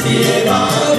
śpiewa.